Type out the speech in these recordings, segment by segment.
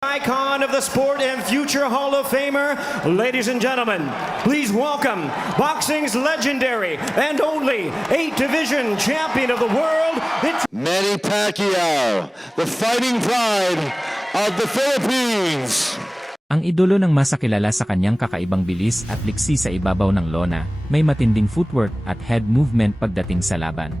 Icon of the sport and future Hall of Famer, ladies and gentlemen, please welcome boxing's legendary and only eight division champion of the world. It's Manny Pacquiao, the fighting pride of the Philippines. Ang idolo ng masakilala sa kanyang kakaibang bilis at liksi sa ibabaw ng lona, may matinding footwork at head movement pagdating sa laban.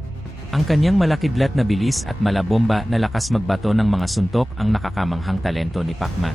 Ang kanyang malakidlat na bilis at malabomba na lakas magbato ng mga suntok ang nakakamanghang talento ni Pacman.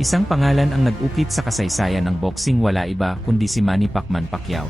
Isang pangalan ang nag-ukit sa kasaysayan ng boxing wala iba kundi si Manny Pacman Pacquiao.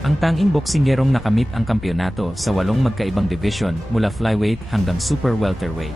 Ang tanging boksingerong nakamit ang kampyonato sa walong magkaibang division mula flyweight hanggang super welterweight.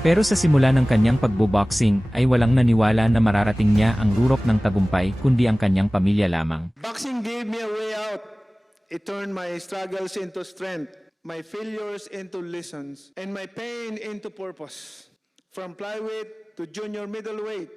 Pero sa simula ng kanyang pagboboxing ay walang naniwala na mararating niya ang rurok ng tagumpay kundi ang kanyang pamilya lamang. Boxing gave me a way out. It turned my struggles into strength, my failures into lessons, and my pain into purpose. From flyweight to junior middleweight,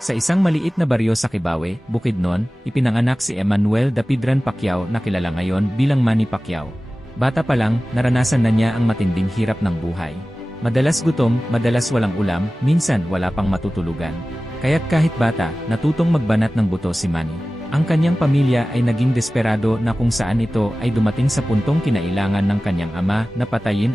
Sa isang maliit na baryo sa Kibawe, Bukidnon, ipinanganak si Emmanuel Dapidran Pacquiao na kilala ngayon bilang Manny Pacquiao. Bata pa lang, naranasan na niya ang matinding hirap ng buhay. Madalas gutom, madalas walang ulam, minsan wala pang matutulugan. Kaya't kahit bata, natutong magbanat ng buto si Manny. Ang kanyang pamilya ay naging desperado na kung saan ito ay dumating sa puntong kinailangan ng kanyang ama na patayin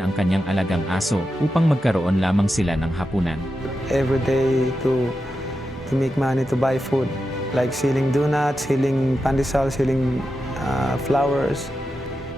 ang kanyang alagang aso upang magkaroon lamang sila ng hapunan. every day to to make money to buy food, like selling donuts, selling pandesal, selling uh, flowers.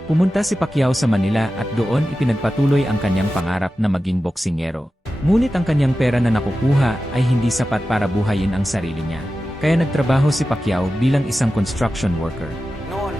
Pumunta si Pacquiao sa Manila at doon ipinagpatuloy ang kanyang pangarap na maging boksingero. Ngunit ang kanyang pera na nakukuha ay hindi sapat para buhayin ang sarili niya. Kaya nagtrabaho si Pacquiao bilang isang construction worker. Noon,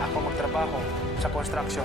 ako magtrabaho sa construction.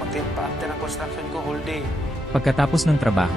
Mag-paafter ng construction ko whole day. Pagkatapos ng trabaho,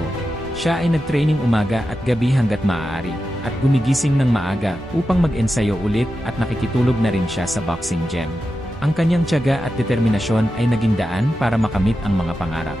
siya ay nagtraining umaga at gabi hanggat maaari, at gumigising ng maaga upang mag-ensayo ulit at nakikitulog na rin siya sa boxing gym. Ang kanyang tiyaga at determinasyon ay naging daan para makamit ang mga pangarap.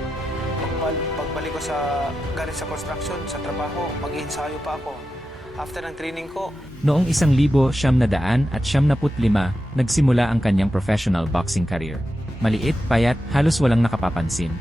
Pagbal, pagbalik ko sa galing sa construction, sa trabaho, mag-iinsayo pa ako. After ng training ko, Noong isang libo siyam na daan at siyam naput lima, nagsimula ang kanyang professional boxing career. Maliit, payat, halos walang nakapapansin.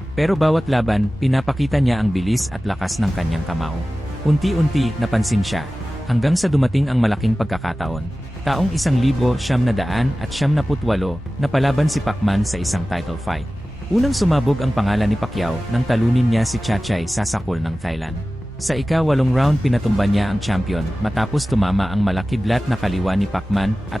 Pero bawat laban, pinapakita niya ang bilis at lakas ng kanyang kamao. Unti-unti, napansin siya, hanggang sa dumating ang malaking pagkakataon. Taong isang libo siyam na daan at siyam naput walo, napalaban si Pacman sa isang title fight. Unang sumabog ang pangalan ni Pacquiao nang talunin niya si Chachay sa sakol ng Thailand. Sa ika-walong round pinatumba niya ang champion matapos tumama ang malakidlat na kaliwa ni Pacman at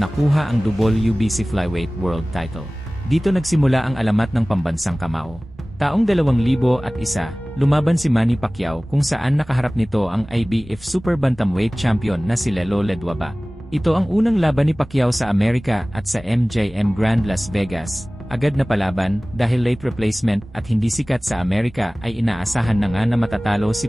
nakuha ang WBC Flyweight World Title. Dito nagsimula ang alamat ng pambansang kamao. Taong 2001, lumaban si Manny Pacquiao kung saan nakaharap nito ang IBF Super Bantamweight Champion na si Lelo Ledwaba. Ito ang unang laban ni Pacquiao sa Amerika at sa MJM Grand Las Vegas. Agad na palaban dahil late replacement at hindi sikat sa Amerika ay inaasahan na nga na matatalo si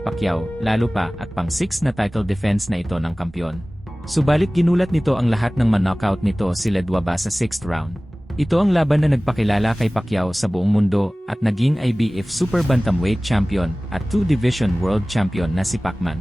Pacquiao lalo pa at pang 6 na title defense na ito ng kampyon. Subalit ginulat nito ang lahat ng man-knockout nito si Ledwaba sa 6th round. Ito ang laban na nagpakilala kay Pacquiao sa buong mundo at naging IBF Super Bantamweight Champion at 2 Division World Champion na si Pacman.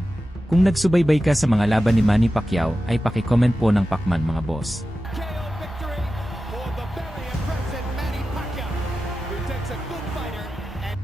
Kung nagsubaybay ka sa mga laban ni Manny Pacquiao ay pakicomment po ng Pacman mga boss.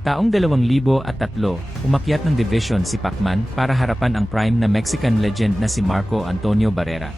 Taong 2003, umakyat ng division si Pacman para harapan ang prime na Mexican legend na si Marco Antonio Barrera.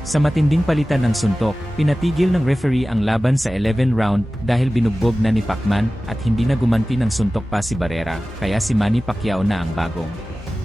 Sa matinding palitan ng suntok, pinatigil ng referee ang laban sa 11 round dahil binugbog na ni Pacman at hindi na gumanti ng suntok pa si Barrera, kaya si Manny Pacquiao na ang bagong.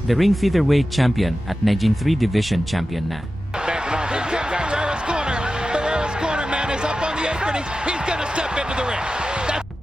The ring featherweight champion at naging 3 division champion na.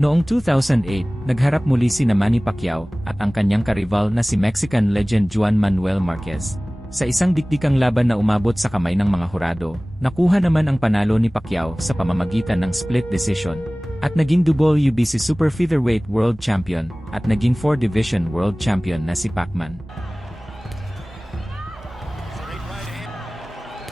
Noong 2008, nagharap muli si Manny Pacquiao at ang kanyang karival na si Mexican legend Juan Manuel Marquez. Sa isang dikdikang laban na umabot sa kamay ng mga hurado, nakuha naman ang panalo ni Pacquiao sa pamamagitan ng split decision at naging WBC Super Featherweight World Champion at naging 4 Division World Champion na si Pacman.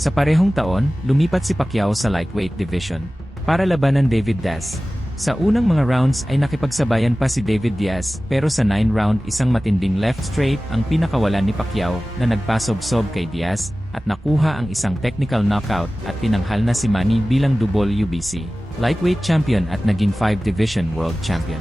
Sa parehong taon, lumipat si Pacquiao sa lightweight division para labanan David Diaz. Sa unang mga rounds ay nakipagsabayan pa si David Diaz pero sa 9 round isang matinding left straight ang pinakawalan ni Pacquiao na nagpasob-sob kay Diaz at nakuha ang isang technical knockout at tinanghal na si Manny bilang WBC lightweight champion at naging 5 division world champion.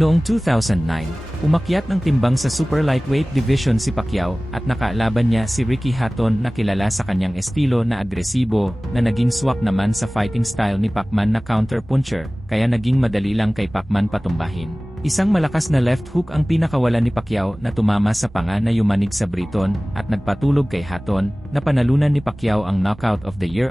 Noong 2009, umakyat ng timbang sa super lightweight division si Pacquiao at nakaalaban niya si Ricky Hatton na kilala sa kanyang estilo na agresibo na naging swak naman sa fighting style ni Pacman na counter-puncher kaya naging madali lang kay Pacman patumbahin. Isang malakas na left hook ang pinakawalan ni Pacquiao na tumama sa panga na yumanig sa Briton at nagpatulog kay Hatton na panalunan ni Pacquiao ang Knockout of the Year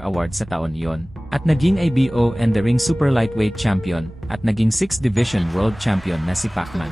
award sa taon iyon at naging ABO and the ring super lightweight champion at naging 6th division world champion na si Pacman.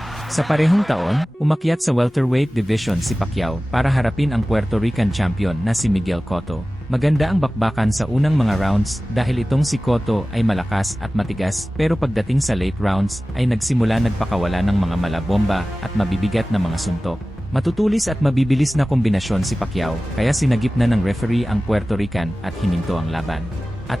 Sa parehong taon, umakyat sa welterweight division si Pacquiao para harapin ang Puerto Rican champion na si Miguel Cotto. Maganda ang bakbakan sa unang mga rounds dahil itong si Cotto ay malakas at matigas pero pagdating sa late rounds ay nagsimula nagpakawala ng mga malabomba at mabibigat na mga suntok. Matutulis at mabibilis na kombinasyon si Pacquiao kaya sinagip na ng referee ang Puerto Rican at hininto ang laban. At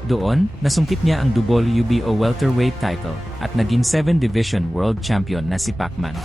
doon, nasungkit niya ang WBO welterweight title at naging 7 division world champion na si Pacman.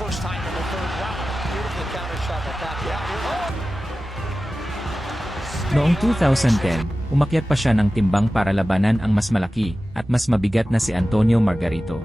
Pacquiao. Noong 2010, umakyat pa siya ng timbang para labanan ang mas malaki at mas mabigat na si Antonio Margarito.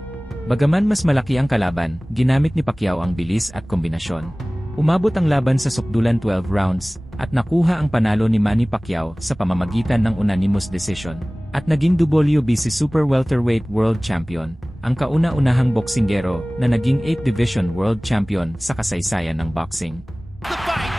Bagaman mas malaki ang kalaban, ginamit ni Pacquiao ang bilis at kombinasyon. Umabot ang laban sa sukdulan 12 rounds at nakuha ang panalo ni Manny Pacquiao sa pamamagitan ng unanimous decision at naging WBC Super Welterweight World Champion, ang kauna-unahang boksingero na naging 8th Division World Champion sa kasaysayan ng boxing. The fight.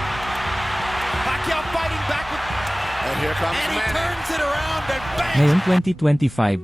Pacquiao fighting back with, And here comes and he Manny. turns it around and bang. Ngayon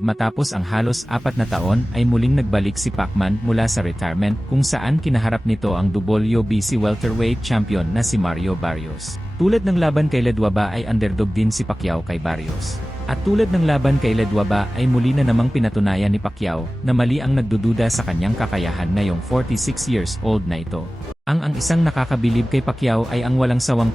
2025 matapos ang halos apat na taon ay muling nagbalik si Pacman mula sa retirement kung saan kinaharap nito ang WBC welterweight champion na si Mario Barrios. Tulad ng laban kay Ledwaba ay underdog din si Pacquiao kay Barrios. At tulad ng laban kay Ledwaba ay muli na namang pinatunayan ni Pacquiao na mali ang nagdududa sa kanyang kakayahan ngayong 46 years old na ito. Ang ang isang nakakabilib kay Pacquiao ay ang walang sawang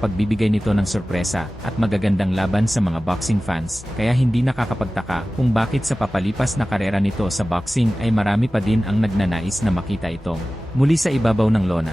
pagbibigay nito ng sorpresa at magagandang laban sa mga boxing fans, kaya hindi nakakapagtaka kung bakit sa papalipas na karera nito sa boxing ay marami pa din ang nagnanais na makita itong muli sa ibabaw ng lona.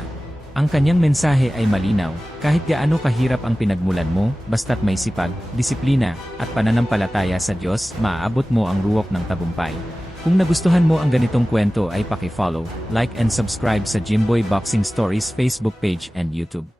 Ang kanyang mensahe ay malinaw, kahit gaano kahirap ang pinagmulan mo, basta't may sipag, disiplina, at pananampalataya sa Diyos, maaabot mo ang ruwok ng tabumpay. Kung nagustuhan mo ang ganitong kwento ay paki-follow, like and subscribe sa Jimboy Boxing Stories Facebook page and YouTube.